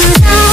tonight